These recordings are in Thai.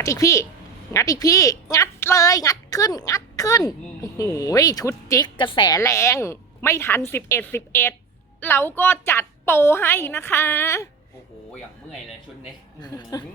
งัดอีกพี่ งัดอีกพี่ งัดเลย งัดขึ้น งัดขึ้นโอ้โหชุดจิกกระแสแรง ไม่ทัน11 11เราก็จัดโปรให้นะคะ โอ้โห อย่างเมื่อยเลยชุดนี้อืม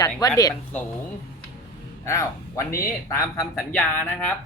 จัดว่าเด็ดแรงอัมันสูง อ้าว วันนี้ตามคำสัญญานะครับ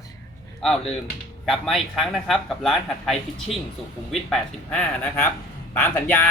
อ้าวลืม กลับมาอีกครั้งนะครับ กับร้านหัดไทยฟิชชิ่งสุขุมวิท 85 นะครับ ตามสัญญา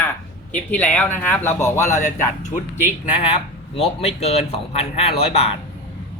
คลิปที่แล้วนะครับ เราบอกว่าเราจะจัดชุดจิกนะครับ งบไม่เกิน 2,500 บาท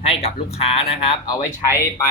ให้กับลูกค้านะครับ เอาไว้ใช้ไป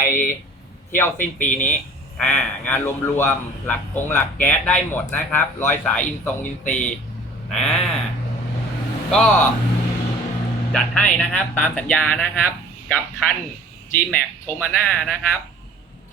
เที่ยวสิ้นปีนี้อ่างานรวมๆหลักกงหลักแก๊สได้หมดนะครับ รอยสายอินทรงอินซีอ่าก็จัดให้นะครับตามสัญญานะครับ กับคัน G-Max t o m a n a นะครับ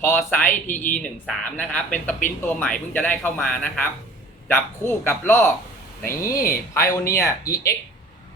พอไซส์ PE 1 3นะครับ เป็นสปินตัวใหม่เพิ่งจะได้เข้ามานะครับ จับคู่กับลอก นี่ Pioneer EX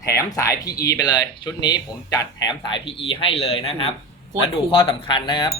แถมสาย PE ไปเลย ชุดนี้ผมจัดแถมสาย PE ให้เลยนะครับโคตร แล้วดูคุ้มข้อสำคัญนะครับ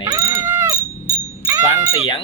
นี่ฟังเสียง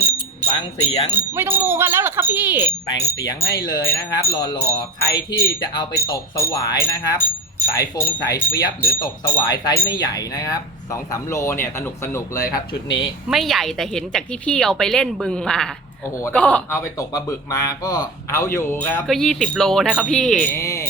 ฟังเสียง ไม่ต้องมูกันแล้วเหรอครับพี่ แต่งเสียงให้เลยนะครับหล่อๆ ใครที่จะเอาไปตกสวายนะครับ สายฟงสายเฟียบหรือตกสวายไซส์ไม่ใหญ่นะครับสองสามโลเนี่ยสนุกสนุกๆเลยครับ ชุดนี้ ไม่ใหญ่แต่เห็นจากที่พี่เอาไปเล่นบึงมา โอ้โหก็แต่ผมเอาไปตกปลาบึกมาก็เอาอยู่ครับก็ 20 โลนะครับพี่ นี่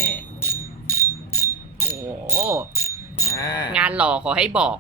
างานหล่อขอให้บอก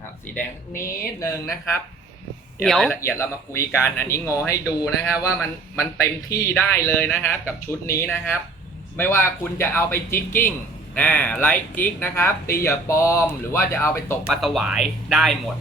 ครับสีแดงนิดนึงนะครับเดี๋เดี๋ยยววรายละเอียดเรามาคุยกันอันนี้งอให้ดูนะครับว่ามันมันเต็มที่ได้เลยนะครับ กับชุดนี้นะครับ ไม่ว่าคุณจะเอาไปจิกกิ้งอ่าไลท์จิกนะครับ ตีเหยื่อปลอม หรือว่าจะเอาไปตกปลาสวายได้หมด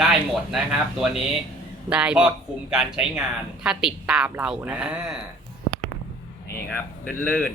ได้หมดนะครับ ตัวนี้ได้หครมอดบคลุมการใช้งาน ถ้าติดตามเรานะคะอ่านี่ครับลื่น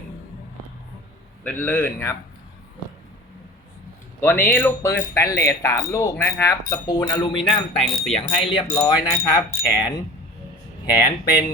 ๆลื่นๆครับ ตัวนี้ลูกปืนสแตนเลสสามลูกนะครับ สปูนอลูมิเนียมแต่งเสียงให้เรียบร้อยนะครับ แขน แขนเป็น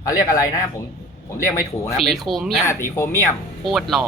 เขาเรียกอะไรนะ ผมผมเรียกไม่ถูกนะสีเป็นโครเมียมอ่าสีโครเมียมโคตรหล่อ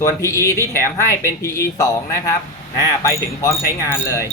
ส่วน PE ที่แถมให้เป็น PE 2นะครับอ่าไปถึงพร้อมใช้งานเลย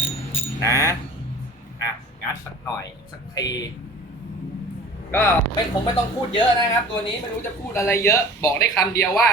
นะอะงัดสักหน่อยสักทีก็ไม่คงไม่ต้องพูดเยอะนะครับ ตัวนี้ไม่รู้จะพูดอะไรเยอะ บอกได้คำเดียวว่า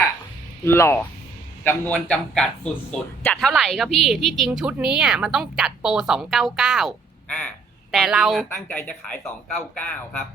หล่อ จำนวนจำกัดสุดจัดเท่าไหร่ครับพี่ที่จริงชุดนี้อะมันต้องจัดโปร299ๆอ่าแต่เราควมจงอะตั้งใจจะขาย 299 ครับ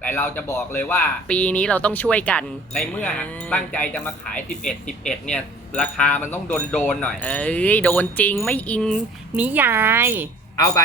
แต่เราจะบอกเลยว่า ปีนี้เราต้องช่วยกัน ในเมื่ออืม ตั้งใจจะมาขาย 11 11 เนี่ย ราคามันต้องโดนโดนๆหน่อย เอ้ยโดนจริงไม่อิงนิยาย เอาไป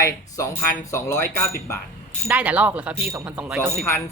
2,290 บาท ได้แต่ลอกเหรอครับพี่ 2,290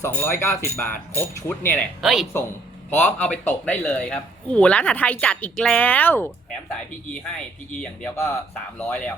2,290 บาท ครบชุดเนี่ยแหละพเอ้ร้อยมส่ง พร้อมเอาไปตกได้เลยครับ โอ้โหร้านอาหารไทยจัดอีกแล้ว แถมสาย PE ให้ PE อย่างเดียวก็ 300 แล้ว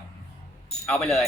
เอาไปเลย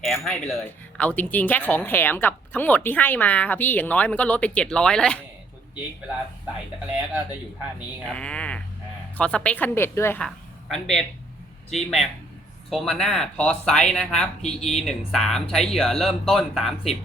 แถมให้ไปเลยเอาจริง ๆ แค่ของแถมกับทั้งหมดที่ให้มาครับพี่อย่างน้อยมันก็ลดไป 700 แล้วแหละนี่ชุดจิกเวลาใส่จักรแล้ก็จะอยู่ท่านี้ครับอ่าอ่าขอสเปคคันเบ็ดด้วยค่ะ คันเบ็ด G-Max โท มาน่าทอไซส์นะครับ PE 13 ใช้เหยื่อเริ่มต้น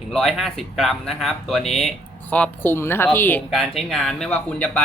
30-150 กรัมนะครับ ตัวนี้ครอบคลุมนะคะก็พี่คุมการใช้งานไม่ว่าคุณจะไป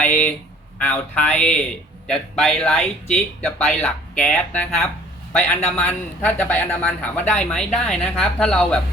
อ่าวไทย จะไปไลท์จิก จะไปหลักแก๊สนะครับ ไปอันดามันถ้าจะไปอันดามันถามว่าได้ไหมได้นะครับ ถ้าเราแบบ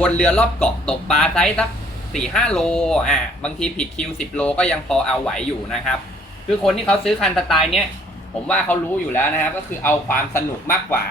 วนเรือรอบเกาะตกปลาไซส์สักสี่ห้าโลอะบางทีผิดคิวสิบโลก็ยังพอเอาไหวอยู่นะครับ คือคนที่เขาซื้อคันสไตล์เนี้ย ผมว่าเขารู้อยู่แล้วนะครับ ก็คือเอาความสนุกมากกว่า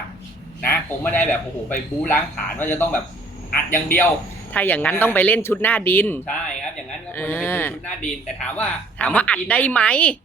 นะผมไม่ได้แบบโอ้โหไปบู๊ล้างผลาญว่าจะต้องแบบอัดอย่างเดียว ถ้าอย่างนั้นต้องไปเล่นชุดหน้าดิน ใช่ครับ อย่างนั้นก็ควรจะเป็นอ่าชุดหน้าดิน แต่ถามว่าถามว่าอัดได้ไหม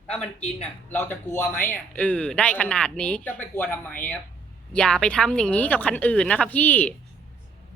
ถ้ามันกินอะ เราจะกลัวไหมอะเออได้ขนาดนี้ จะไปกลัวทำไมครับ อย่าไปทำอย่างนี้กับคันอื่นนะคะพี่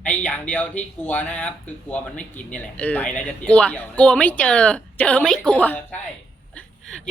ไออย่างเดียวที่กลัวนะครับ คือกลัวมันไม่กินนี่แหละเออไปแล้วจะเสียกลัวเที่ยวนะกลัวไม่เจอ เจอไม่กลัวเจอใช่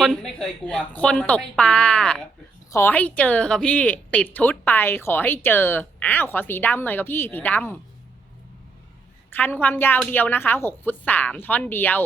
คนกิไม่เคยกลัวคนตกปลากลัวมันไม่กินเลยครับขอให้เจอครับพี่ ติดชุดไป ขอให้เจอ อ้าวขอสีดำหน่อยครับพี่สีดำคันความยาวเดียวนะคะ6ฟุต3ท่อนเดียว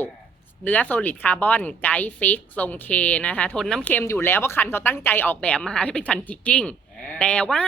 เนื้อโซลิดคาร์บอนไกด์ฟิกทรงเคนะคะ ทนน้ำเค็มอยู่แล้วเพราะคันเขาตั้งใจออกแบบมาให้เป็นคันจิกกิ้งอ่าแต่ว่า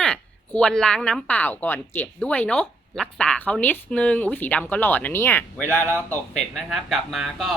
ควรล้างน้ำเปล่าก่อนเก็บด้วยเนาะ รักษาเขานิดนึง อุ้ยสีดำก็หลอดนะเนี่ย เวลาเราตกเสร็จนะครับ กลับมาก็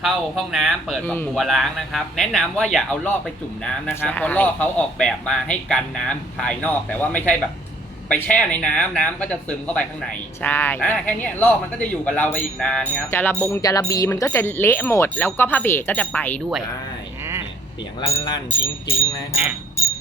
เข้าห้องน้ำเปิดฝักอืมบัวล้างนะครับ แนะนำว่าอย่าเอาลอกไปจุ่มน้ำนะครับใช่เพราะลอกเขาออกแบบมาให้กันน้ำภายนอก แต่ว่าไม่ใช่แบบไปแช่ในน้ำน้ำก็จะซึมเข้าไปข้างใน ใช่อ่าแค่เนี้ยลอกมันก็จะอยู่กับเราไปอีกนานครับจาระบงจาระบีมันก็จะเละหมด แล้วก็ผ้าเบรกก็จะไปด้วยใช่อ่าเนี่ยเสียงลั่นๆจริงๆนะครับ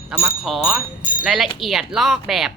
เรามาขอรายละเอียดลอกแบบ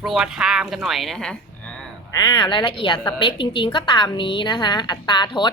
floor time กันหน่อยนะคะอ่าอ่ารายละเอียดสเปคจริงๆก็ตามนี้นะคะ อัตราทด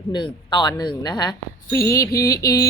5.1 ต่อ 1 นะคะ VPE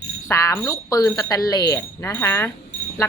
3 ลูกปืนสแตนเลสนะคะ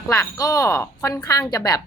หลักๆก็ค่อนข้างจะแบบ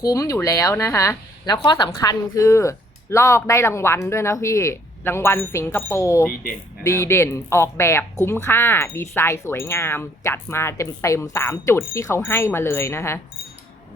คุ้มอยู่แล้วนะคะ แล้วข้อสำคัญคือลอกได้รางวัลด้วยนะพี่ รางวัลสิงคโปร์ดีเด่นนะครับดีเด่นออกแบบคุ้มค่าดีไซน์สวยงาม จัดมาเต็มๆ3จุดที่เขาให้มาเลยนะคะ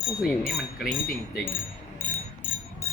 โอ้โหเสียงนี่มันกริ้งจริง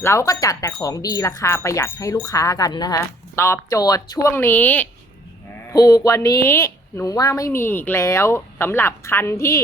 เราก็จัดแต่ของดีราคาประหยัดให้ลูกค้ากันนะคะ ตอบโจทย์ช่วงนี้ๆอ่าถูกกว่านี้ หนูว่าไม่มีอีกแล้วสำหรับคันที่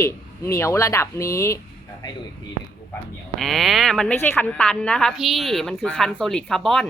เหนียวระดับนี้อะให้ดูอีกทีหนึ่งดูความเหนียวนะอ่ามันไม่ใช่คันตันนะคะ พี่มันคือคันโซลิดคาร์บอน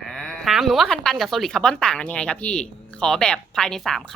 อ่าถามหนูว่าคันตันกับโซลิดคาร์บอนต่างกันยังไงคะพี่ ขอแบบภายในสามค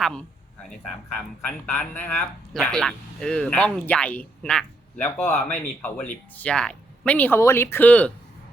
ภายในสามคำคันตันนะครับำใญ่หลักๆเออหนักบ้องใหญ่หนัก แล้วก็ไม่มี power lift ใช่ ไม่มี cover lift คือ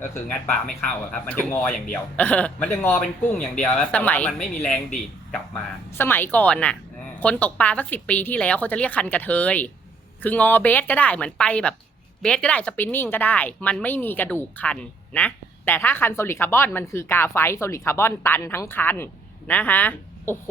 ก็คืองัดปลาไม่เข้าอะครับ มันจะงออย่างเดียว เออ มันจะงอเป็นกุ้งอย่างเดียวแล้วสมัยแต่ว่ามันไม่มีแรงดีดกลับมาสมัยก่อนน่ะ อ่าคนตกปลาสักสิบปีที่แล้วเขาจะเรียกคันกระเทย คืองอเบสก็ได้เหมือนไปแบบเบสก็ได้สปินนิ่งก็ได้ มันไม่มีกระดูกคันนะ แต่ถ้าคันโซลิดคาร์บอนมันคือกาไฟโซลิดคาร์บอนตันทั้งคันนะคะโอ้โห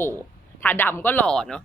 ถ้าดำก็หล่อเนาะ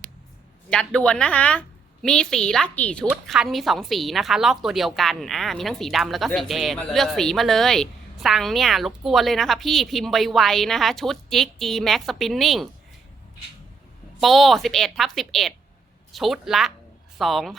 จัดด่วนนะคะ มีสีละกี่ชุด คันมีสองสีนะคะ ลอกตัวเดียวกันอ่ามีทั้งสีดำแล้วก็สีแดง เลือกสีมาเลยสั่งเนี่ยรบกวนเลยนะคะ พี่พิมพ์ไวๆนะคะ ชุดจิก G Max Spinning โปร11ทับ11 ชุดละ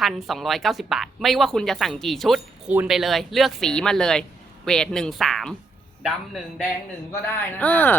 2,290 บาท ไม่ว่าคุณจะสั่งกี่ชุด คูณไปเลย เลือกสีมาเลย เวทหนึ่งสามดำหนึ่งแดงหนึ่งก็ได้นะคเอรับอ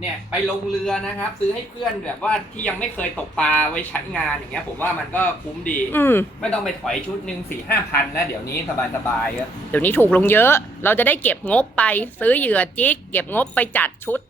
เนี่ยไปลงเรือนะครับ ซื้อให้เพื่อนแบบว่าที่ยังไม่เคยตกปลาไว้ใช้งานอย่างเงี้ย ผมว่ามันก็คุ้มดี อืมไม่ต้องไปถอยชุดหนึ่งสี่ห้าพันแล้วเดี๋ยวนี้สบายสบายๆครับเดี๋ยวนี้ถูกลงเยอะ เราจะได้เก็บงบไปซื้อเหยื่อจิก เก็บงบไปจัดชุด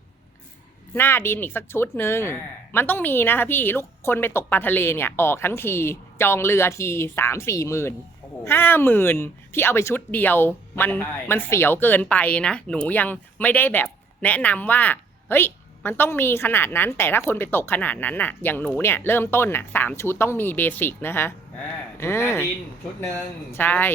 หน้าดินอีกสักชุดหนึ่งอ่ามันต้องมีนะคะพี่ลูกคนไปตกปลาทะเลเนี่ยออกทั้งที จองเรือทีสามสี่หมื่นโอ้โหห้าหมื่นพี่เอาไปชุดเดียว มันไม่ได้ มันเสียวเกินไปนะ หนูยังไม่ได้แบบแนะนำว่า เฮ้ย มันต้องมีขนาดนั้น แต่ถ้าคนไปตกขนาดนั้นน่ะ อย่างหนูเนี่ยเริ่มต้นน่ะสามชุดต้องมีเบสิกนะคะ อ่าชุดหน้าดินชุดหนึ่งใช่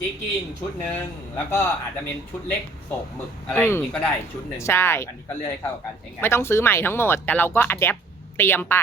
จิกกิ้งชุดหนึ่งแล้วก็อาจจะเป็นชุดเล็กโศกหมึกอะไรอย่างนี้ก็ได้ชุดหนึ่งใช่ อันนี้ก็เลือกให้เข้ากับการใช้งานไม่ต้องซื้อใหม่ทั้งหมด แต่เราก็อัดแอปเตรียมไป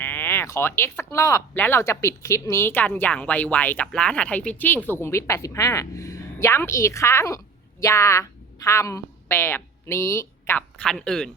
นะขอ X สักรอบ แล้วเราจะปิดคลิปนี้กันอย่างไวๆ กับร้านหาไทยฟิชชิ่งสุขุมวิท 85 ย้ำอีกครั้ง อย่าทำแบบนี้ กับคันอื่น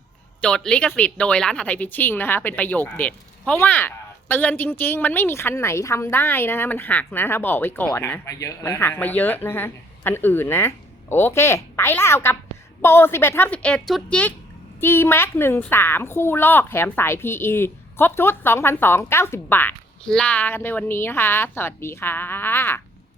จดลิขสิทธิ์โดยร้านหาไทยฟิชชิ่งนะคะเป็นประโยคเด็ด เพราะว่าเตือนจริง ๆ มันไม่มีคันไหนทำได้นะคะมันหักนะคะบอกไว้ก่อนนะ มัหักมาเยอะมันหักมาเยอะนะคะคัคันอื่นนะ โอเค ไปแล้วกับโปร11ทับ11 ชุดจิก G Max 13 คู่ลอกแถมสาย PE ครบชุด 2,290 บาท ลากันไปวันนี้นะคะ สวัสดีค่ะ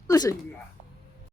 อื้ออื่น